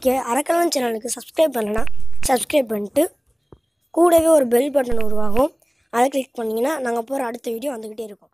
இப்போதைக்கு அரக்கலன் சேனலுக்கு சப்ஸ்கிரைப் பண்ணலன்னா சப்ஸ்கிரைப் பண்ணிட்டு கூடவே ஒரு பெல் பட்டன் உருவாகும். அதை கிளிக் பண்ணிங்கன்னா நாங்கள் போகிற அடுத்த வீடியோ வந்துக்கிட்டே இருக்கும்.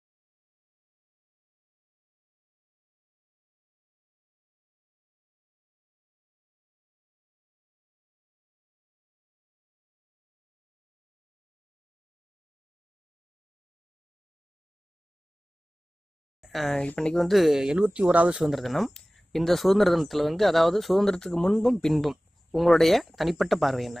இப்போ இன்னைக்கு வந்து எழுபத்தி ஓராவது சுதந்திர தினம். இந்த சுதந்திர தினத்தில் வந்து அதாவது சுதந்திரத்துக்கு முன்பும் பின்பும் உங்களுடைய தனிப்பட்ட பார்வை என்ன?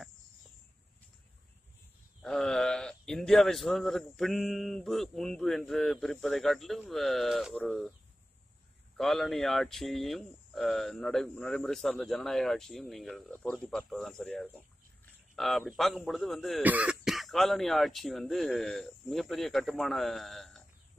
இந்தியாவை சுதந்திரத்துக்கு பின்பு முன்பு என்று பிரிப்பதை காட்டிலும் ஒரு காலனி ஆட்சியையும் நடை நடைமுறை சார்ந்த ஜனநாயக ஆட்சியும் நீங்கள் பொருத்தி பார்ப்பதுதான் சரியா இருக்கும். அப்படி பார்க்கும் பொழுது வந்து காலனி ஆட்சி வந்து மிகப்பெரிய கட்டுமான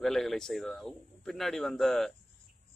வேலைகளை செய்ததாகவும் பின்னாடி வந்த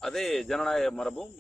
அதே ஜனநாயக மரபும்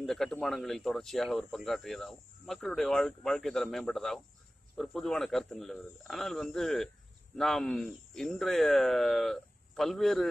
இந்த கட்டுமானங்களில் தொடர்ச்சியாக ஒரு பங்காற்றியதாகவும் மக்களுடைய வாழ்க்கை வாழ்க்கை தரம் மேம்பட்டதாகவும் ஒரு பொதுவான கருத்து நிலவுகிறது. ஆனால் வந்து நாம் இன்றைய பல்வேறு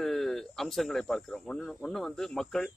அம்சங்களை பார்க்கிறோம். ஒன்று ஒன்று வந்து மக்கள்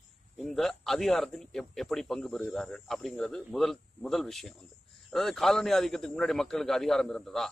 இந்த அதிகாரத்தில் எப் எப்படி பங்கு பெறுகிறார்கள் அப்படிங்கிறது முதல் முதல் விஷயம் வந்து. அதாவது காலனி ஆதிக்கத்துக்கு முன்னாடி மக்களுக்கு அதிகாரம் இருந்ததா?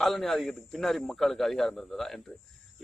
காலனி ஆதிக்கத்துக்கு பின்னாடி மக்களுக்கு அதிகாரம் இருந்ததா என்று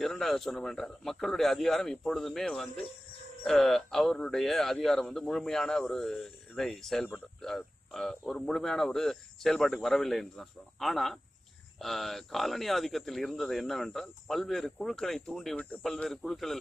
இரண்டாவது சொன்னமென்றால் மக்களுடைய அதிகாரம் இப்பொழுதுமே வந்து அவர்களுடைய அதிகாரம் வந்து முழுமையான ஒரு இதை செயல்பட்டு ஒரு முழுமையான ஒரு செயல்பாட்டுக்கு வரவில்லை என்று தான் சொல்லணும். ஆனால் காலனி ஆதிக்கத்தில் இருந்தது என்னவென்றால் பல்வேறு குழுக்களை தூண்டிவிட்டு பல்வேறு குழுக்கள்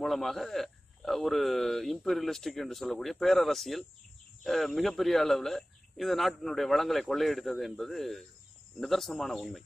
மூலமாக ஒரு இம்பீரியலிஸ்டிக் என்று சொல்லக்கூடிய பேரரசியல் மிகப்பெரிய அளவில் இந்த நாட்டினுடைய வளங்களை கொள்ளையடித்தது என்பது நிதர்சனமான உண்மை.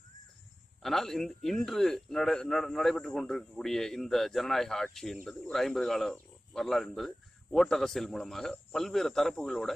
ஆனால் இன்று நட நட- கொண்டிருக்கக்கூடிய இந்த ஜனநாயக ஆட்சி என்பது ஒரு ஐம்பது கால வரலாறு என்பது ஓட்டரசியல் மூலமாக பல்வேறு தரப்புகளோட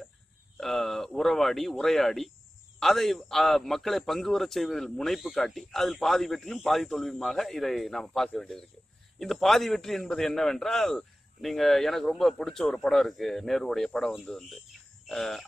உறவாடி உரையாடி அதை மக்களை பங்கு வரச் செய்வதில் முனைப்பு காட்டி அதில் பாதி வெற்றியும் பாதி தோல்வியுமாக இதை நாம் பார்க்க வேண்டியது இருக்கு. இந்த பாதி வெற்றி என்பது என்னவென்றால் நீங்க எனக்கு ரொம்ப பிடிச்ச ஒரு படம் இருக்கு நேருவுடைய படம் வந்து வந்து.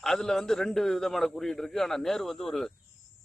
அதுல வந்து ரெண்டு விதமான குறியீடு இருக்கு. ஆனா நேரு வந்து ஒரு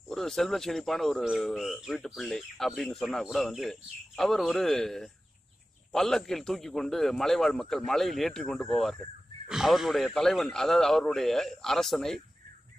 ஒரு செல்வ செழிப்பான ஒரு வீட்டு பிள்ளை அப்படின்னு சொன்னா கூட வந்து அவர் ஒரு பல்லக்கில் தூக்கி கொண்டு மலைவாழ் மக்கள் மலையில் ஏற்றி கொண்டு போவார்கள். அவர்களுடைய தலைவன் அதாவது அவருடைய அரசனை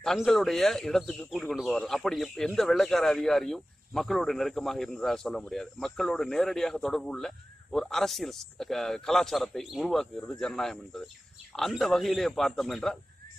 தங்களுடைய இடத்துக்கு கூட்டிக் கொண்டு போவார்கள். அப்படி எப்- எந்த வெள்ளைக்கார அதிகாரியும் மக்களோடு நெருக்கமாக இருந்ததாக சொல்ல முடியாது. மக்களோடு நேரடியாக தொடர்பு உள்ள ஒரு அரசியல் க- கலாச்சாரத்தை உருவாக்குகிறது ஜனநாயகம் என்பது. அந்த வகையிலே பார்த்தோம் என்றால்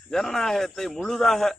ஜனநாயகத்தை முழுதாக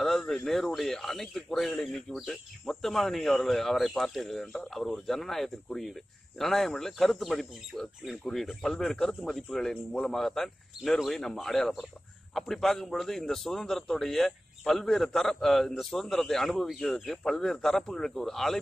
அதாவது நேருடைய அனைத்து குறைகளையும் நீக்கிவிட்டு மொத்தமாக நீங்கள் அவர்களை அவரை பார்த்தீர்கள் என்றால் அவர் ஒரு ஜனநாயகத்தின் குறியீடு. ஜனநாயகம் இல்லை கருத்து மதிப்பு குறியீடு. பல்வேறு கருத்து மதிப்புகளின் மூலமாகத்தான் நேருவை நம்ம அடையாளப்படுத்தலாம். அப்படி பார்க்கும் பொழுது இந்த சுதந்திரத்துடைய பல்வேறு தர இந்த சுதந்திரத்தை அனுபவிக்கிறதுக்கு பல்வேறு தரப்புகளுக்கு ஒரு அலை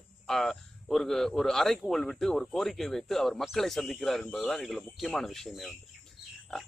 ஒரு ஒரு அறைக்கூவல் விட்டு ஒரு கோரிக்கை வைத்து அவர் மக்களை சந்திக்கிறார் என்பதுதான் இதுல முக்கியமான விஷயமே வந்து.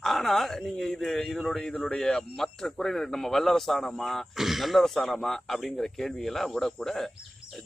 ஆனா நீங்க இது இதனுடைய இதனுடைய மற்ற குறைகள் நம்ம வல்லரசானமா நல்லரசானமா அப்படிங்கிற கேள்வியெல்லாம் விட கூட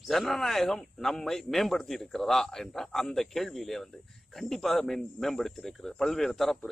ஜனநாயகம் நம்மை மேம்படுத்தி இருக்கிறதா என்ற அந்த கேள்வியிலே வந்து கண்டிப்பாக மேம்- மேம்படுத்தி இருக்கிறது பல்வேறு தரப்பு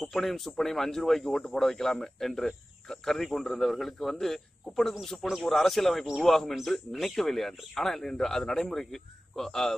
குப்பனையும் சுப்பனையும் அஞ்சு ரூபாய்க்கு ஓட்டு போட வைக்கலாம் என்று க- கருதி கொண்டிருந்தவர்களுக்கு வந்து குப்பனுக்கும் சுப்பனுக்கும் ஒரு அரசியல் அமைப்பு உருவாகும் என்று நினைக்கவில்லை அன்று. ஆனால் இன்று அது நடைமுறைக்கு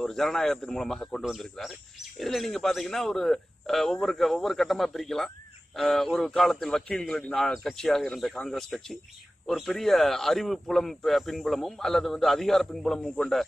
ஒரு ஜனநாயகத்தின் மூலமாக கொண்டு வந்திருக்கிறாரு. இதில் நீங்க பார்த்தீங்கன்னா ஒரு ஒவ்வொரு க- ஒவ்வொரு கட்டமா பிரிக்கலாம். ஒரு காலத்தில் வக்கீல்களின் கட்சியாக இருந்த காங்கிரஸ் கட்சி ஒரு பெரிய அறிவு புலம் ப- பின்புலமும் அல்லது வந்து அதிகார பின்புலமும் கொண்ட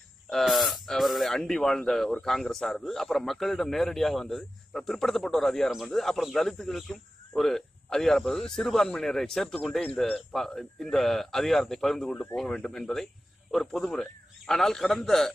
அவர்களை அண்டி வாழ்ந்த ஒரு காங்கிரஸா இருந்தது. அப்புறம் மக்களிடம் நேரடியாக வந்தது. அப்புறம் பிற்படுத்தப்பட்ட ஒரு அதிகாரம் வந்தது. அப்புறம் தலித்துகளுக்கும் ஒரு அதிகாரம் வந்தது. சிறுபான்மையினரை சேர்த்துக்கொண்டே இந்த ப- இந்த அதிகாரத்தை பகிர்ந்து கொண்டு போக வேண்டும் என்பதை ஒரு பொதுமுறை. ஆனால் கடந்த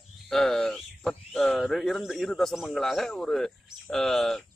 பத்- இரண்டு இரு தசமங்களாக ஒரு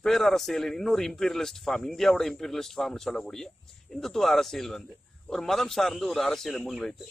பேரரசியலின் இன்னொரு இம்பீரியலிஸ்ட் ஃபார்ம் இந்தியாவோட இம்பீரியலிஸ்ட் ஃபார்ம்னு சொல்லக்கூடிய இந்துத்துவ அரசியல் வந்து ஒரு மதம் சார்ந்து ஒரு அரசியலை முன்வைத்து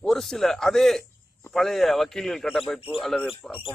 ஒரு சில அதே பழைய வக்கீல்கள் கட்டமைப்பு அல்லது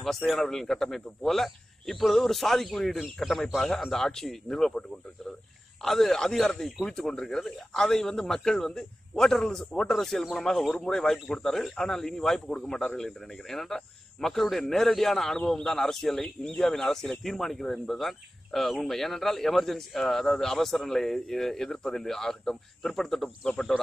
வசதியானவர்களின் கட்டமைப்பு போல இப்பொழுது ஒரு சாதி குறியீடின் கட்டமைப்பாக அந்த ஆட்சி நிறுவப்பட்டு கொண்டிருக்கிறது. அது அதிகாரத்தை குவித்துக் கொண்டிருக்கிறது. அதை வந்து மக்கள் வந்து ஓட்டர் ஓட்டரசியல் மூலமாக ஒரு முறை வாய்ப்பு கொடுத்தார்கள். ஆனால் இனி வாய்ப்பு கொடுக்க மாட்டார்கள் என்று நினைக்கிறேன். ஏனென்றால் மக்களுடைய நேரடியான அனுபவம் தான் அரசியலை இந்தியாவின் அரசியலை தீர்மானிக்கிறது என்பதுதான் உண்மை. ஏனென்றால் எமர்ஜென்சி அதாவது அவசர நிலையை எ- எதிர்ப்பதில் ஆகட்டும் பிற்படுத்தப்பட்ட ஒரு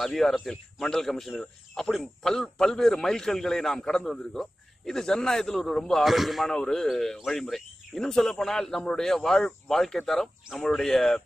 அதிகாரத்தில் மண்டல் கமிஷனர் அப்படி பல் பல்வேறு மைல்கல்களை நாம் கடந்து வந்திருக்கிறோம். இது ஜனநாயகத்தில் ஒரு ரொம்ப ஆரோக்கியமான ஒரு வழிமுறை. இன்னும் சொல்ல போனால் நம்மளுடைய வாழ் வாழ்க்கை தரம் நம்மளுடைய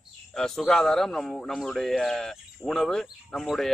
சுகாதாரம் நம் நம்மளுடைய உணவு நம்முடைய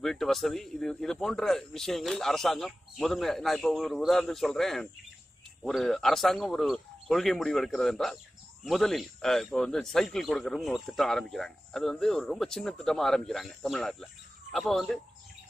வீட்டு வசதி இது இது போன்ற விஷயங்களில் அரசாங்கம் முதன்மை நான் இப்போ ஒரு உதாரணத்துக்கு சொல்றேன். ஒரு அரசாங்கம் ஒரு கொள்கை முடிவு எடுக்கிறது என்றால் முதலில் இப்போ வந்து சைக்கிள் கொடுக்கறதுன்னு ஒரு திட்டம் ஆரம்பிக்கிறாங்க. அது வந்து ஒரு ரொம்ப சின்ன திட்டமாக ஆரம்பிக்கிறாங்க தமிழ்நாட்டில். அப்போ வந்து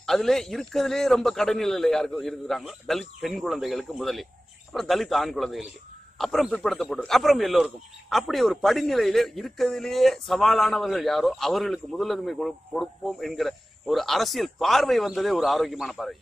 அதிலே இருக்கிறதுலே ரொம்ப கடைநிலையில் யாருக்கு இருக்கிறாங்களோ தலித் பெண் குழந்தைகளுக்கு முதலில் அப்புறம் தலித் ஆண் குழந்தைகளுக்கு அப்புறம் பிற்படுத்தப்பட்டது அப்புறம் எல்லோருக்கும். அப்படி ஒரு படிநிலையிலே இருக்கிறதுலேயே சவாலானவர்கள் யாரோ அவர்களுக்கு முதலுரிமை கொடு- கொடுப்போம் என்கிற ஒரு அரசியல் பார்வை வந்ததே ஒரு ஆரோக்கியமான பார்வை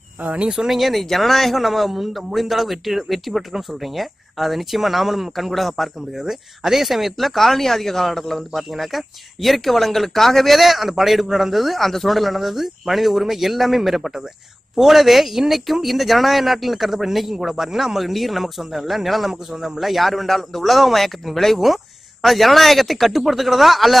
நீங்க சொன்னீங்க இந்த ஜனநாயகம் நம்ம முடிந்த அளவு வெற்றி வெற்றி பெற்றிருக்கோம்னு சொல்றீங்க. அதை நிச்சயமா நாமளும் கண்கூடாக பார்க்க முடிகிறது. அதே சமயத்துல காலனி ஆதிக்க காலகட்டத்தில் வந்து பாத்தீங்கன்னாக்கா இயற்கை வளங்களுக்காகவே தான் அந்த படையெடுப்பு நடந்தது அந்த சுரண்டல் நடந்தது மனித உரிமை எல்லாமே மீறப்பட்டது. போலவே இன்னைக்கும் இந்த ஜனநாயக நாட்டில் கருதப்படும் இன்னைக்கும் கூட பாத்தீங்கன்னா நமக்கு நீர் நமக்கு சொந்தம் இல்லை நிலம் நமக்கு சொந்தம் இல்லை யார் வேண்டாலும் இந்த உலக மயக்கத்தின் விளைவும் அந்த ஜனநாயகத்தை கட்டுப்படுத்துகிறதா அல்ல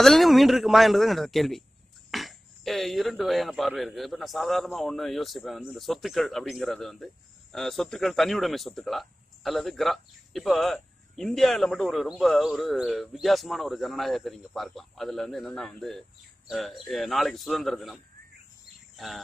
அதுலயும் மீண்டு இருக்குமா என்றது என்னோட கேள்வி. இரண்டு வகையான பார்வை இருக்கு இப்ப நான் சாதாரணமா ஒண்ணு யோசிப்பேன். வந்து இந்த சொத்துக்கள் அப்படிங்கறது வந்து சொத்துக்கள் தனியுடைமை சொத்துக்களா? அல்லது கிரா இப்போ இந்தியாவில் மட்டும் ஒரு ரொம்ப ஒரு வித்தியாசமான ஒரு ஜனநாயகத்தை நீங்கள் பார்க்கலாம். அதில் வந்து என்னன்னா வந்து நாளைக்கு சுதந்திர தினம்.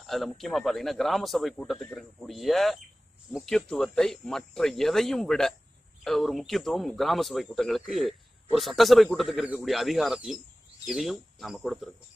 அதில் முக்கியமாக பார்த்தீங்கன்னா கிராம சபை கூட்டத்துக்கு இருக்கக்கூடிய முக்கியத்துவத்தை மற்ற எதையும் விட ஒரு முக்கியத்துவம் கிராம சபை கூட்டங்களுக்கு ஒரு சட்டசபை கூட்டத்துக்கு இருக்கக்கூடிய அதிகாரத்தையும் இதையும் நாம் கொடுத்துருக்கோம்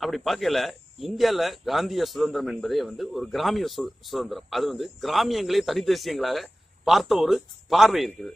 அப்படி பார்க்கல இந்தியாவில் காந்திய சுதந்திரம் என்பதே வந்து ஒரு கிராமிய சு- சுதந்திரம். அது வந்து கிராமியங்களே தனி தேசியங்களாக பார்த்த ஒரு பார்வை இருக்குது.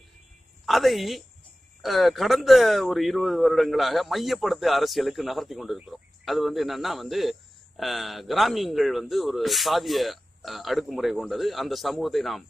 அதை கடந்த ஒரு இருபது வருடங்களாக மையப்படுத்த அரசியலுக்கு நகர்த்தி கொண்டிருக்கிறோம். அது வந்து என்னன்னா வந்து கிராமியங்கள் வந்து ஒரு சாதிய அடுக்குமுறை கொண்டது. அந்த சமூகத்தை நாம்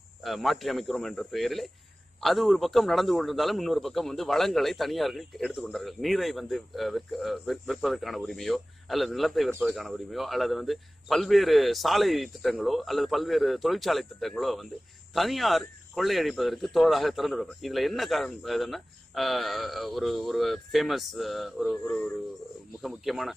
மாற்றி அமைக்கிறோம் என்ற பெயரிலே. அது ஒரு பக்கம் நடந்து கொண்டிருந்தாலும் இன்னொரு பக்கம் வந்து வளங்களை தனியார்கள் எடுத்துக்கொண்டார்கள் நீரை வந்து விற்க விற்பதற்கான உரிமையோ அல்லது நிலத்தை விற்பதற்கான உரிமையோ அல்லது வந்து பல்வேறு சாலை திட்டங்களோ அல்லது பல்வேறு தொழிற்சாலை திட்டங்களோ வந்து தனியார் கொள்ளையடிப்பதற்கு தோதாக திறந்து விடுறாங்க இதுல என்ன காரணம் எதுன்னா ஆஹ், ஒரு ஒரு ஃபேமஸ் ஒரு ஒரு ஒரு மிக முக்கியமான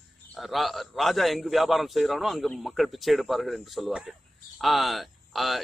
ரா- ராஜா எங்கு வியாபாரம் செய்கிறானோ அங்கு மக்கள் பிச்சை எடுப்பார்கள் என்று சொல்லுவார்கள். ஆஹ்,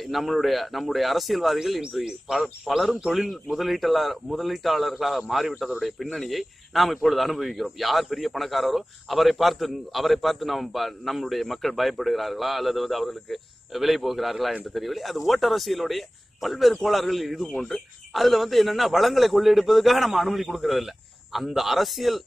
நம்மளுடைய நம்முடைய அரசியல்வாதிகள் இன்று பல- பலரும் தொழில் முதலீட்டாளர் முதலீட்டாளர்களாக மாறிவிட்டதனுடைய பின்னணியை நாம் இப்பொழுது அனுபவிக்கிறோம். யார் பெரிய பணக்காரரோ அவரை பார்த்து அவரை பார்த்து நாம் ப- நம்முடைய மக்கள் பயப்படுகிறார்களா அல்லது வந்து அவர்களுக்கு விலை போகிறார்களா என்று தெரியவில்லை. அது ஓட்டரசியலுடைய பல்வேறு கோளாறுகள் இது போன்று அதுல வந்து என்னன்னா வளங்களை கொள்ளையெடுப்பதற்காக நம்ம அனுமதி கொடுக்கறது இல்ல அந்த அரசியல்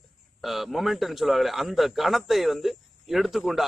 மொமெண்ட்னு சொல்லுவாங்களே அந்த கணத்தை வந்து எடுத்துக்கொண்டு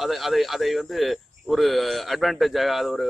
அதை அதை அதை வந்து ஒரு அட்வான்டேஜாக அது ஒரு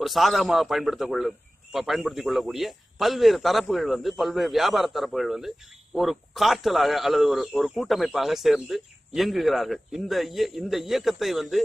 ஒரு சாதகமாக பயன்படுத்த கொள்ள ப- பயன்படுத்திக் கொள்ளக்கூடிய பல்வேறு தரப்புகள் வந்து பல்வேறு வியாபார தரப்புகள் வந்து ஒரு காற்றலாக அல்லது ஒரு ஒரு கூட்டமைப்பாக சேர்ந்து இயங்குகிறார்கள். இந்த இய- இந்த இயக்கத்தை வந்து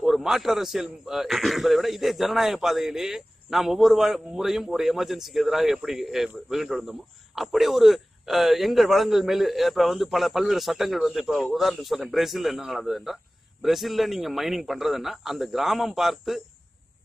ஒரு மாற்று அரசியல் என்பதை விட இதே ஜனநாயக பாதையிலேயே நாம் ஒவ்வொரு வா- முறையும் ஒரு எமர்ஜென்சிக்கு எதிராக எப்படி அஹ், அப்படி ஒரு எங்கள் வளங்கள் மேல் இப்ப வந்து பல பல்வேறு சட்டங்கள் வந்து இப்ப உதாரணத்துக்கு சொல்றேன். பிரேசில்ல என்ன நடந்தது என்றால் பிரேசில்ல நீங்க மைனிங் பண்றதுன்னா அந்த கிராமம் பார்த்து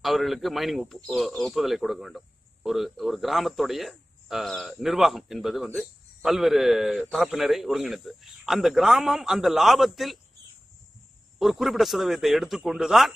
அவர்களுக்கு மைனிங் ஒப்பு ஒ- ஒப்புதலை கொடுக்க வேண்டும். ஒரு ஒரு கிராமத்துடைய நிர்வாகம் என்பது வந்து பல்வேறு தரப்பினரை ஒருங்கிணைத்து அந்த கிராமம் அந்த லாபத்தில் ஒரு குறிப்பிட்ட சதவீதத்தை எடுத்துக்கொண்டுதான்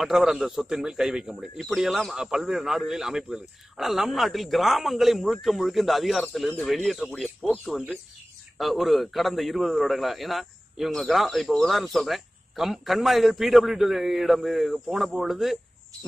மற்றவர் அந்த சொத்தின் மேல் கை வைக்க முடியும். இப்படியெல்லாம் பல்வேறு நாடுகளில் அமைப்புகள் ஆனால் நம் நாட்டில் கிராமங்களை முழுக்க முழுக்க இந்த அதிகாரத்திலிருந்து வெளியேற்றக்கூடிய போக்கு வந்து ஒரு கடந்த இருபது வருடங்களா? ஏன்னா இவங்க கிரா இப்போ உதாரணம் சொல்றேன். கம் கண்மாய்கள் பிடபிள்யூடியிடம் இடம் போன பொழுது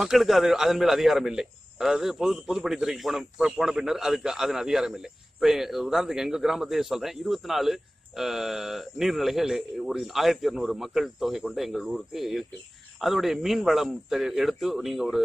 மக்களுக்கு அது அதன் மேல் அதிகாரம் இல்லை. அதாவது பொது பொதுப்பணித்துறைக்கு போன போன பின்னர் அதுக்கு அதன் அதிகாரம் இல்லை. இப்போ உதாரணத்துக்கு எங்கள் கிராமத்தையே சொல்றேன். இருபத்தி நாலு நீர்நிலைகள் ஒரு ஆயிரத்தி இரநூறு மக்கள் தொகை கொண்ட எங்கள் ஊருக்கு இருக்குது அதனுடைய மீன் வளம் எடுத்து நீங்க ஒரு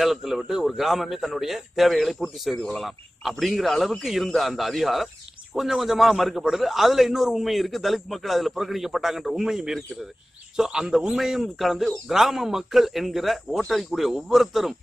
ஏலத்தில் ஏலத்துல விட்டு ஒரு கிராமமே தன்னுடைய தேவைகளை பூர்த்தி செய்து கொள்ளலாம். அப்படிங்கிற அளவுக்கு இருந்த அந்த அதிகாரம் கொஞ்சம் கொஞ்சமாக மறுக்கப்படுது. அதுல இன்னொரு உண்மை இருக்கு. தலித் மக்கள் அதுல புறக்கணிக்கப்பட்டாங்கன்ற உண்மையும் இருக்கிறது. ஸோ அந்த உண்மையும் கலந்து கிராம மக்கள் என்கிற ஓட்டளிக்கூடிய ஒவ்வொருத்தரும்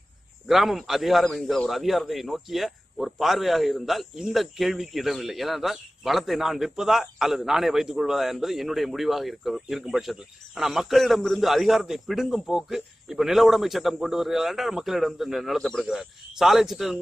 கிராமம் அதிகாரம் என்கிற ஒரு அதிகாரத்தை நோக்கிய ஒரு பார்வையாக இருந்தால் இந்த கேள்விக்கு இடமில்லை. ஏனென்றால் வளத்தை நான் விற்பதா அல்லது நானே வைத்துக் கொள்வதா என்பது என்னுடைய முடிவாக இருக்க இருக்கும் பட்சத்தில். ஆனால் மக்களிடம் இருந்து அதிகாரத்தை பிடுங்கும் போக்கு இப்ப நில உடைமை சட்டம் கொண்டு வருகிறார் என்றால் மக்களிடம் இருந்து நடத்தப்படுகிறார். சாலை சட்டம்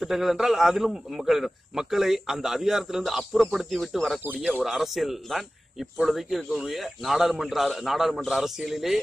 திட்டங்கள் என்றால் அதிலும் மக்களிடம் மக்களை அந்த அதிகாரத்திலிருந்து அப்புறப்படுத்தி விட்டு வரக்கூடிய ஒரு அரசியல் தான் இப்பொழுதைக்கு இருக்கக்கூடிய நாடாளுமன்ற நாடாளுமன்ற அரசியலிலே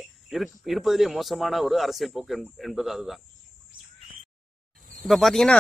இருப்பதிலே மோசமான ஒரு அரசியல் போக்கு என்பது அதுதான். இப்போ பாத்தீங்கன்னா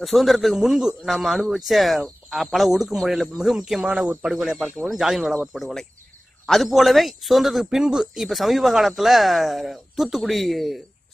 சுதந்திரத்துக்கு முன்பு நாம் அனுபவிச்ச பல ஒடுக்குமுறையில மிக முக்கியமான ஒரு படுகொலை பார்க்கும்போது ஜாலியன் வாலாபாத் படுகொலை. அது போலவே சுதந்திரத்துக்கு பின்பு இப்ப சமீப காலத்துல தூத்துக்குடி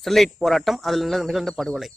ஸ்டெர்லைட் போராட்டம் அதுல நிகழ்ந்த படுகொலை.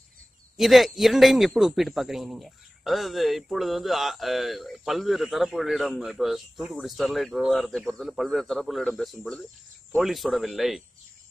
இதை இரண்டையும் எப்படி ஒப்பிட்டு பாக்குறீங்க நீங்க? அதாவது இப்பொழுது வந்து பல்வேறு தரப்புகளிடம் இப்ப தூத்துக்குடி ஸ்டெர்லைட் விவகாரத்தை பொறுத்தவரை பல்வேறு தரப்புகளிடம் பேசும் பொழுது போலீஸ் சுடவில்லை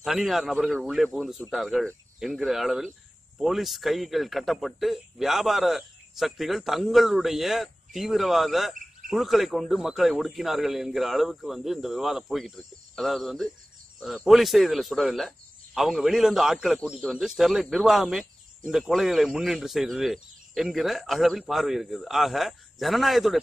தனியார் நபர்கள் உள்ளே புகுந்து சுட்டார்கள் என்கிற அளவில் போலீஸ் கைகள் கட்டப்பட்டு வியாபார சக்திகள் தங்களுடைய தீவிரவாத குழுக்களை கொண்டு மக்களை ஒடுக்கினார்கள் என்கிற அளவுக்கு வந்து இந்த விவாதம் போய்கிட்டு இருக்கு. அதாவது வந்து போலீஸே இதில் சுடவில்லை. அவங்க வெளியிலேருந்து ஆட்களை கூட்டிட்டு வந்து ஸ்டெர்லைட் நிர்வாகமே இந்த கொலைகளை முன்னின்று செய்தது என்கிற அளவில் பார்வை இருக்குது. ஆக ஜனநாயகத்தோட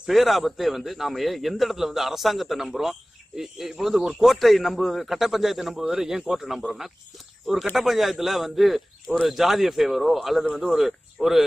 பேராபத்தே வந்து நாம ஏ- எந்த இடத்துல வந்து அரசாங்கத்தை நம்புறோம் இப்போ வந்து ஒரு கோட்டை நம்பு கட்ட பஞ்சாயத்தை நம்புவதை ஏன் கோட்டை நம்புறோம்னா ஒரு கட்ட பஞ்சாயத்துல வந்து ஒரு ஜாதிய ஃபேவரோ அல்லது வந்து ஒரு ஒரு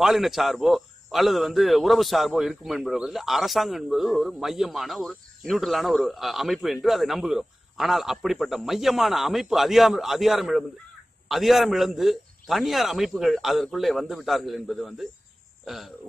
பாலின சார்போ அல்லது வந்து உறவு சார்போ இருக்கும் என்பதில் அரசாங்கம் என்பது ஒரு மையமான ஒரு நியூட்ரலான ஒரு அமைப்பு என்று அதை நம்புகிறோம். ஆனால் அப்படிப்பட்ட மையமான அமைப்பு அதிகாரம் அதிகாரம் இழந்து அதிகாரம் இழந்து தனியார் அமைப்புகள் அதற்குள்ளே வந்து விட்டார்கள் என்பது வந்து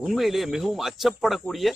உண்மையிலேயே மிகவும் அச்சப்படக்கூடிய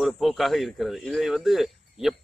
ஒரு போக்காக இருக்கிறது. இதை வந்து எப்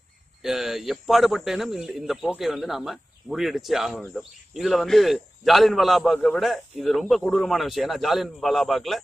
எப்பாடுபட்டேனும் இந்த இந்த போக்கை வந்து நாம முறியடிச்சே ஆக வேண்டும். இதுல வந்து ஜாலியன் வாலாபாக்கை விட இது ரொம்ப கொடூரமான விஷயம். ஏன்னா ஜாலியன் வாலாபாக்ல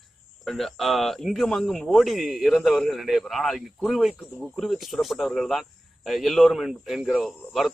இங்கும் அங்கும் ஓடி இறந்தவர்கள் நிறைய பேர். ஆனால் இங்கு குறிவைக்கு குறிவைத்து சுடப்பட்டவர்கள் தான் எல்லோரும் என்- என்கிற வர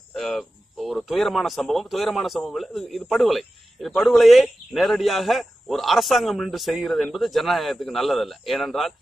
ஒரு துயரமான சம்பவம். துயரமான சம்பவம் இல்லை இது- படுகொலை. இது படுகொலையே நேரடியாக ஒரு அரசாங்கம் நின்று செய்கிறது என்பது ஜனநாயகத்துக்கு நல்லதல்ல. ஏனென்றால்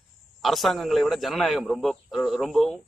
அரசாங்கங்களை விட ஜனநாயகம் ரொம்ப ரொம்பவும்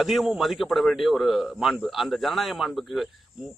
அதிகமும் மதிக்கப்பட வேண்டிய ஒரு மாண்பு. அந்த ஜனநாயக மாண்புக்கு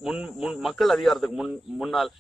முன் முன் மக்கள் அதிகாரத்துக்கு முன் முன்னால்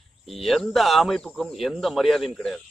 எந்த அமைப்புக்கும் எந்த மரியாதையும் கிடையாது.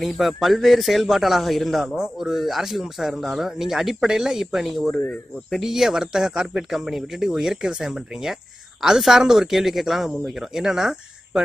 நீங்க இப்ப பல்வேறு செயல்பாட்டாளாக இருந்தாலும் ஒரு அரசியல் விமர்சனம் இருந்தாலும் நீங்க அடிப்படையில இப்ப நீங்க ஒரு ஒரு பெரிய வர்த்தக கார்ப்பரேட் கம்பெனி விட்டுட்டு ஒரு இயற்கை விவசாயம் பண்றீங்க. அது சார்ந்த ஒரு கேள்வி கேட்கலாம் முன் வைக்கிறோம். என்னன்னா இப்ப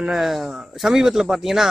சமீபத்துல பாத்தீங்கன்னா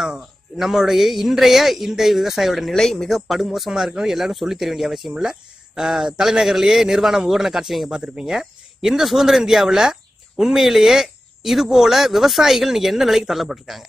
நம்மளுடைய இன்றைய இந்த விவசாயியோட நிலை மிக படுமோசமா இருக்குன்னு எல்லாரும் சொல்லி தர வேண்டிய அவசியம் இல்ல. அஹ், நிர்வாணம் ஊரண காட்சி நீங்க பார்த்துருப்பீங்க. இந்த சுதந்திர இந்தியாவில் உண்மையிலேயே இது போல விவசாயிகள் இன்னைக்கு என்ன நிலைக்கு தள்ளப்பட்டிருக்காங்க?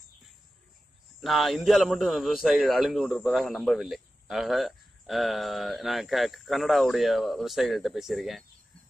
நான் இந்தியாவில் மட்டும் விவசாயிகள் அழிந்து கொண்டிருப்பதாக நம்பவில்லை. ஆக ஆஹ், நான் க கனடாவுடைய விவசாயிகள்கிட்ட பேசியிருக்கேன்.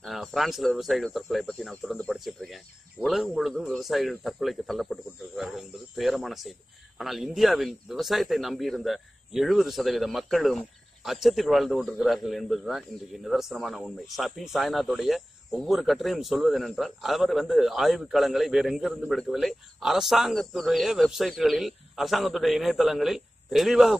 ஆஹ், பிரான்ஸ்ல விவசாயிகள் தற்கொலை பத்தி நான் தொடர்ந்து படிச்சிட்டு இருக்கேன். உலகம் முழுதும் விவசாயிகள் தற்கொலைக்கு தள்ளப்பட்டு கொண்டிருக்கிறார்கள் என்பது துயரமான செய்தி. ஆனால் இந்தியாவில் விவசாயத்தை நம்பியிருந்த எழுபது சதவீத மக்களும் அச்சத்தில் வாழ்ந்து கொண்டிருக்கிறார்கள் என்பதுதான் இன்றைக்கு நிதர்சனமான உண்மை. சா- பி. சாய்நாத்துடைய ஒவ்வொரு கட்டுரையும் சொல்வது என்னென்றால் அவர் வந்து ஆய்வு களங்களை வேற எங்கிருந்தும் எடுக்கவில்லை. அரசாங்கத்துடைய வெப்சைட்டுகளில் அரசாங்கத்துடைய இணையதளங்களில் தெளிவாக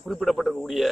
குறிப்பிடப்பட்டிருக்கக்கூடிய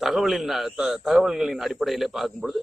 தகவலின் த- தகவல்களின் அடிப்படையிலே பார்க்கும் பொழுது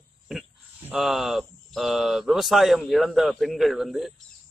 ஆஹ், ஆஹ், விவசாயம் இழந்த பெண்கள் வந்து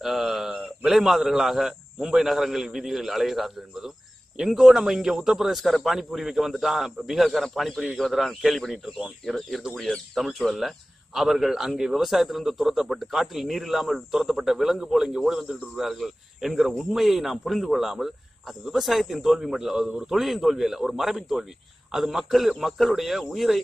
ஆஹ், விலைமாதர்களாக மும்பை நகரங்களில் வீதிகளில் அலைகிறார்கள் என்பதும் எங்கோ நம்ம இங்க உத்தரப்பிரதேஷ்கார பானிபூரி விற்க வந்துட்டான் பீகார்காரன் பானிபூரி விற்க வந்துட்டான் கேள்வி பண்ணிட்டு இருக்கோம் இருக்கக்கூடிய தமிழ் சூழல்ல. அவர்கள் அங்கே விவசாயத்திலிருந்து துரத்தப்பட்டு காட்டில் நீர் இல்லாமல் துரத்தப்பட்ட விலங்கு போல இங்கே ஓடி வந்துட்டு இருக்கிறார்கள் என்கிற உண்மையை நாம் புரிந்து கொள்ளாமல் அது விவசாயத்தின் தோல்வி மட்டும் அது ஒரு தொழிலின் தோல்வி அல்ல ஒரு மரபின் தோல்வி. அது மக்கள் மக்களுடைய உயிரை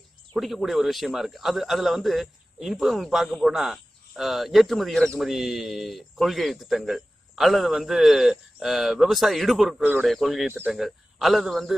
குடிக்கக்கூடிய ஒரு விஷயமா இருக்கு. அது அதுல வந்து இப்போ பார்க்க போனா ஏற்றுமதி இறக்குமதி கொள்கை திட்டங்கள் அல்லது வந்து விவசாய இடுபொருட்களுடைய கொள்கை திட்டங்கள் அல்லது வந்து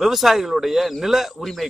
விவசாயிகளுடைய நில உரிமை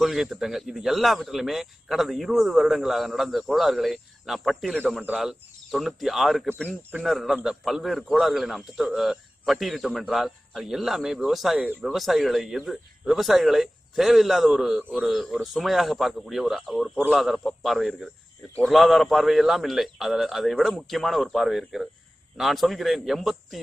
கொள்கை திட்டங்கள். இது எல்லாவற்றிலுமே கடந்த இருபது வருடங்களாக நடந்த கோளாறுகளை நாம் பட்டியலிட்டோம் என்றால் தொண்ணூத்தி ஆறுக்கு பின் பின்னர் நடந்த பல்வேறு கோளாறுகளை நாம் திட்ட அஹ், பட்டியலிட்டோம் என்றால் அது எல்லாமே விவசாய விவசாயிகளை எது விவசாயிகளை தேவையில்லாத ஒரு ஒரு ஒரு சுமையாக பார்க்கக்கூடிய ஒரு ஒரு பொருளாதார பார்வை இருக்கிறது பொருளாதார பார்வை எல்லாம் இல்லை. அதில் அதை விட முக்கியமான ஒரு பார்வை இருக்கிறது. நான் சொல்கிறேன் எண்பத்தி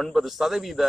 ஒன்பது சதவீத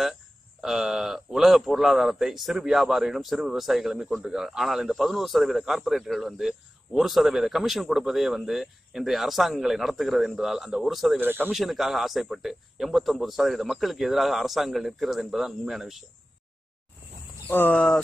ஆஹ், உலக பொருளாதாரத்தை சிறு வியாபாரிகளும் சிறு விவசாயிகளுமே கொண்டிருக்கிறார் ஆனால் இந்த பதினோரு சதவீத கார்பரேட்டுகள் வந்து ஒரு சதவீத கமிஷன் கொடுப்பதே வந்து இன்றைய அரசாங்கங்களை நடத்துகிறது என்பதால் அந்த ஒரு சதவீத கமிஷனுக்காக ஆசைப்பட்டு 89% சதவீத மக்களுக்கு எதிராக அரசாங்கங்கள் நிற்கிறது என்பதுதான் உண்மையான விஷயம்.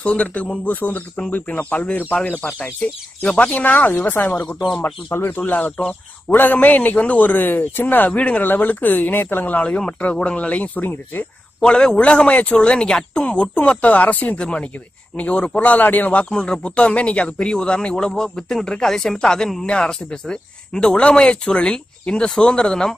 சுதந்திரத்துக்கு முன்பு சுதந்திரத்துக்கு பின்பு இப்படி நான் பல்வேறு பார்வையில பார்த்தாச்சு. இப்ப பாத்தீங்கன்னா விவசாயமாக விவசாயமா இருக்கட்டும் மற்ற பல்வேறு தொழிலாகட்டும் உலகமே இன்னைக்கு வந்து ஒரு சின்ன வீடுங்கிற லெவலுக்கு இணையதளங்களாலையும் மற்ற ஊடகங்களாலையும் சுருங்கிருக்கு போலவே உலகமய சூழல் இன்னைக்கு அட்டும் ஒட்டுமொத்த அரசியலும் தீர்மானிக்குது. இன்னைக்கு ஒரு பொருளாதார வாக்குமூல்ற புத்தகமே இன்னைக்கு அது பெரிய உதாரணம் இவ்வளவு வித்துங்கிட்டு இருக்கு. அதே சமயத்தில் அதே உண்மையா அரசு பேசுது. இந்த உலகமய சூழலில் இந்த சுதந்திர தினம்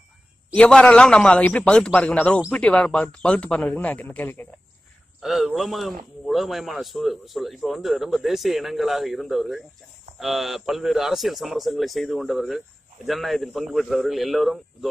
எவ்வாறெல்லாம் நம்ம அதை எப்படி பகுத்து பார்க்க வேண்டும் அதோட ஒப்பிட்டு எவ்வாறு பகுத்து பகுத்து பார்க்க வேண்டும் நான் கேள்வி கேட்கிறேன்? அதாவது உலகம் உலகமயமான சூழல் சூழல் இப்ப வந்து ரொம்ப தேசிய இனங்களாக இருந்தவர்கள் ஆஹ், பல்வேறு அரசியல் சமரசங்களை செய்து கொண்டவர்கள் ஜனநாயகத்தில் பங்கு பெற்றவர்கள் எல்லோரும் இந்த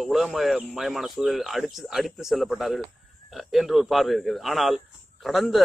சூழல் அடிச்சு அடித்து செல்லப்பட்டார்கள் அஹ், என்று ஒரு பார்வை இருக்கிறது. ஆனால் கடந்த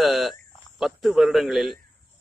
பத்து வருடங்களில்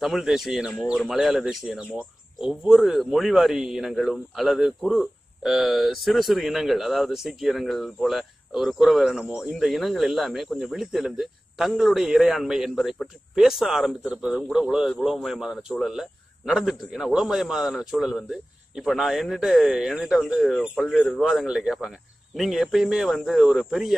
தமிழ் தேசிய இனமோ ஒரு மலையாள தேசிய இனமோ ஒவ்வொரு மொழிவாரி இனங்களும் அல்லது குறு அஹ், சிறு சிறு இனங்கள் அதாவது சீக்கிய இனங்கள் போல ஒரு குறவரணமோ இனமோ இந்த இனங்கள் எல்லாமே கொஞ்சம் விழித்தெழுந்து தங்களுடைய இறையாண்மை என்பதை பற்றி பேச ஆரம்பித்திருப்பதும் கூட உலக உலகமயமாதன சூழல்ல நடந்துட்டு இருக்கு ஏன்னா உலகமயமாதன சூழல் வந்து இப்ப நான் என்கிட்ட என்கிட்ட வந்து பல்வேறு விவாதங்கள்ல கேட்பாங்க. நீங்க எப்பயுமே வந்து ஒரு பெரிய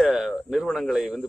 நிறுவனங்களை வந்து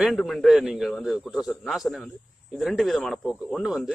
வேண்டுமென்றே நீங்கள் வந்து குற்றம் சொல்லு நான் சொன்னேன் வந்து இது ரெண்டு விதமான போக்கு. ஒண்ணு வந்து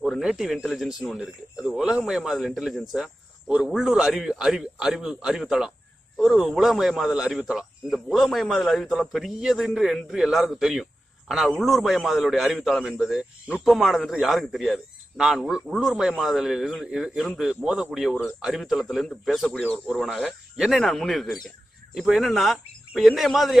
ஒரு நேட்டிவ் இன்டெலிஜென்ஸ்னு ஒன்று இருக்கு. அது உலகமயமாதல் இன்டெலிஜென்ஸ ஒரு உள்ளூர் அறிவு அறிவு அறிவு அறிவுத்தளம். ஒரு உலகமயமாதல் அறிவுத்தளம். இந்த உலகமயமாதல் அறிவுத்தளம் பெரியது என்று என்று எல்லாருக்கும் தெரியும். ஆனால் உள்ளூர் மயமாதலுடைய அறிவுத்தளம் என்பது நுட்பமானது என்று யாருக்கும் தெரியாது. நான் உள்- உள்ளூர் மயமாதலில் இருந்து இரு- இருந்து மோதக்கூடிய ஒரு அறிவுத்தளத்திலிருந்து பேசக்கூடிய ஒரு ஒருவனாக என்னை நான் முன்னிறுத்திருக்கேன் இப்போ என்னன்னா இப்போ என்னைய மாதிரி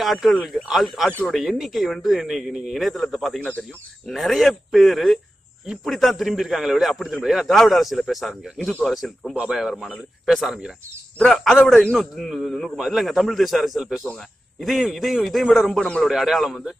ஆட்கள் ஆட்களுடைய எண்ணிக்கை வந்து இன்னைக்கு நீங்க இணையதளத்தை பாத்தீங்கன்னா தெரியும். நிறைய பேரு இப்படித்தான் திரும்பி இருக்காங்களே விட அப்படி திரும்ப ஏன்னா திராவிட அரசியல பேச ஆரம்பிக்கிறேன் இந்துத்துவ அரசியல் ரொம்ப அபாயகரமானது. பேச ஆரம்பிக்கிறேன் திரா- அதை விட இன்னும் நுணுக்கமா இல்லைங்க தமிழ் தேச அரசியல் பேசுவாங்க. இதையும் இதையும் இதையும் விட ரொம்ப நம்மளுடைய அடையாளம் வந்து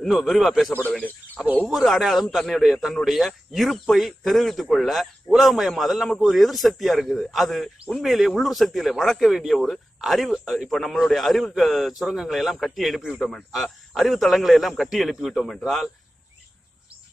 இன்னும் விரிவா பேசப்பட வேண்டியது. அப்ப ஒவ்வொரு அடையாளம் தன்னுடைய தன்னுடைய இருப்பை தெரிவித்துக் கொள்ள உலகமயமாதல் நமக்கு ஒரு எதிர் சக்தியா இருக்குது. அது உண்மையிலேயே உள்ளூர் சக்தியில வளர்க்க வேண்டிய ஒரு அறிவு இப்ப நம்மளுடைய அறிவு க- சுரங்கங்களை எல்லாம் கட்டி எழுப்பி விட்டோம் அறிவு தளங்களை எல்லாம் கட்டி எழுப்பி விட்டோம் என்றால்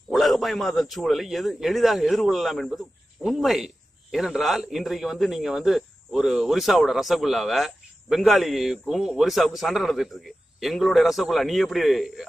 உலகமயமாதல் சூழலை எது எளிதாக எதிர்கொள்ளலாம் என்பது உண்மை. ஏனென்றால் இன்றைக்கு வந்து நீங்க வந்து ஒரு ஒரிசாவோட ரசகுல்லாவை பெங்காலிக்கும் ஒரிசாவுக்கும் சண்டை நடந்துட்டு இருக்கு எங்களுடைய ரசகுல்லா நீ எப்படி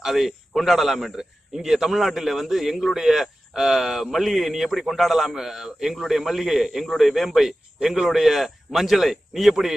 அதை கொண்டாடலாம் என்று? இங்கே தமிழ்நாட்டில் வந்து எங்களுடைய அஹ், மல்லிகையை நீ எப்படி கொண்டாடலாம் எங்களுடைய மல்லிகையை எங்களுடைய வேம்பை எங்களுடைய மஞ்சளை நீ எப்படி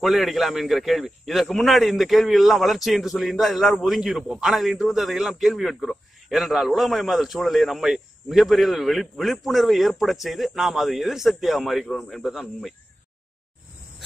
கொள்ளையடிக்கலாம் என்கிற கேள்வி. இதற்கு முன்னாடி இந்த கேள்விகள் எல்லாம் வளர்ச்சி என்று சொல்லியிருந்தால் எல்லாரும் ஒதுங்கி இருப்போம் ஆனால் இன்று வந்து அதையெல்லாம் கேள்வி கேட்கிறோம். ஏனென்றால் உலகமயமாதல் சூழலை நம்மை மிகப்பெரிய விழி விழிப்புணர்வை ஏற்பட செய்து நாம் அதை எதிர் சக்தியாக மாறிக்கிறோம் என்பதுதான் உண்மை.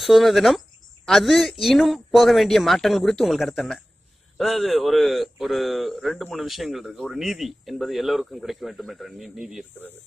சுதந்திர தினம் அது இன்னும் போக வேண்டிய மாற்றங்கள் குறித்து உங்கள் கருத்து என்ன? அதாவது ஒரு ஒரு ரெண்டு மூணு விஷயங்கள் இருக்கு. ஒரு நீதி என்பது எல்லோருக்கும் கிடைக்க வேண்டும் என்ற நீதி இருக்கிறது.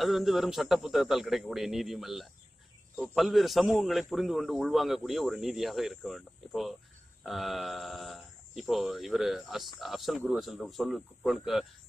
அது வந்து வெறும் சட்ட புத்தகத்தால் கிடைக்கக்கூடிய நீதியும் அல்ல. பல்வேறு சமூகங்களை புரிந்து கொண்டு உள்வாங்கக்கூடிய ஒரு நீதியாக இருக்க வேண்டும். இப்போ இப்போ இவர் அப்சல் குரு சொல் சொல்லு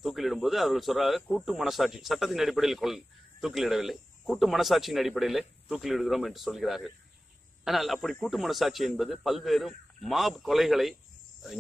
தூக்கிலிடும்போது அவர்கள் சொல்றாங்க கூட்டு மனசாட்சி சட்டத்தின் அடிப்படையில் கொள் தூக்கிலிடவில்லை. கூட்டு மனசாட்சியின் அடிப்படையிலே தூக்கிலிடுகிறோம் என்று சொல்கிறார்கள். ஆனால் அப்படி கூட்டு மனசாட்சி என்பது பல்வேறு மாப் கொலைகளை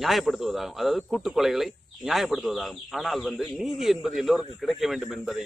நியாயப்படுத்துவதாகும். அதாவது கூட்டு கொலைகளை நியாயப்படுத்துவதாகும். ஆனால் வந்து நீதி என்பது எல்லோருக்கும் கிடைக்க வேண்டும் என்பதை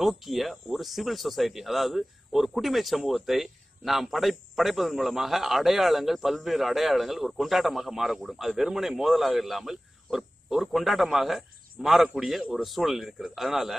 நோக்கிய ஒரு சிவில் சொசைட்டி அதாவது ஒரு குடிமை சமூகத்தை நாம் படை படைப்பதன் மூலமாக அடையாளங்கள் பல்வேறு அடையாளங்கள் ஒரு கொண்டாட்டமாக மாறக்கூடும். அது வெறுமனை மோதலாக இல்லாமல் ஒரு ஒரு கொண்டாட்டமாக மாறக்கூடிய ஒரு சூழல் இருக்கிறது. அதனால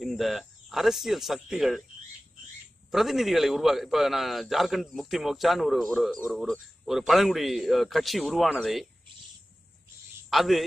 இந்த அரசியல் சக்திகள் பிரதிநிதிகளை உருவாக்க இப்ப நான் ஜார்க்கண்ட் முக்தி மோக்சான்னு ஒரு ஒரு ஒரு ஒரு ஒரு பழங்குடி கட்சி உருவானதை அது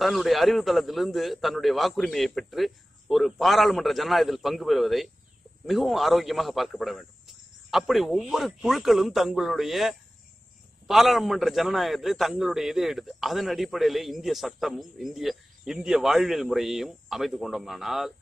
தன்னுடைய அறிவு தளத்திலிருந்து தன்னுடைய வாக்குரிமையை பெற்று ஒரு பாராளுமன்ற ஜனநாயகத்தில் பங்கு பெறுவதை மிகவும் ஆரோக்கியமாக பார்க்கப்பட வேண்டும். அப்படி ஒவ்வொரு குழுக்களும் தங்களுடைய பாராளுமன்ற ஜனநாயகத்திலே தங்களுடைய இதை எடுத்து அதன் அடிப்படையிலே இந்திய சட்டமும் இந்திய இந்திய வாழ்வியல் முறையையும் அமைத்து கொண்டோமானால்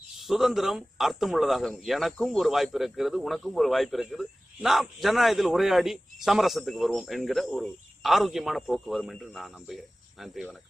சுதந்திரம் அர்த்தமுள்ளதாகும் எனக்கும் ஒரு வாய்ப்பு இருக்கிறது உனக்கும் ஒரு வாய்ப்பு இருக்கிறது நாம் ஜனநாயகத்தில் உரையாடி சமரசத்துக்கு வருவோம் என்கிற ஒரு ஆரோக்கியமான போக்கு வரும் என்று நான் நம்புகிறேன். நன்றி வணக்கம்.